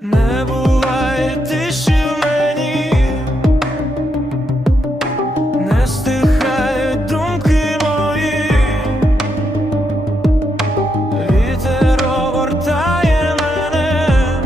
Не буває тиші в мені, не стихають думки мої, вітер обертає мене,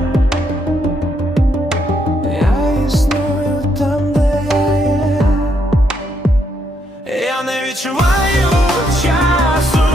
я існую там, де є, я не відчуваю часу.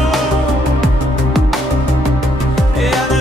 Я не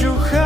you have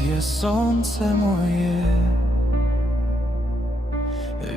є сонце моє,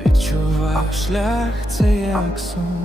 відчуваю шлях, це як сон,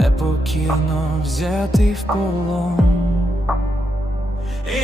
непокірно взятий в полон.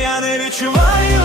Я не відчуваю